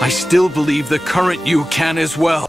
I still believe the current you can as well.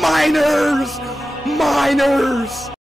Miners! Miners!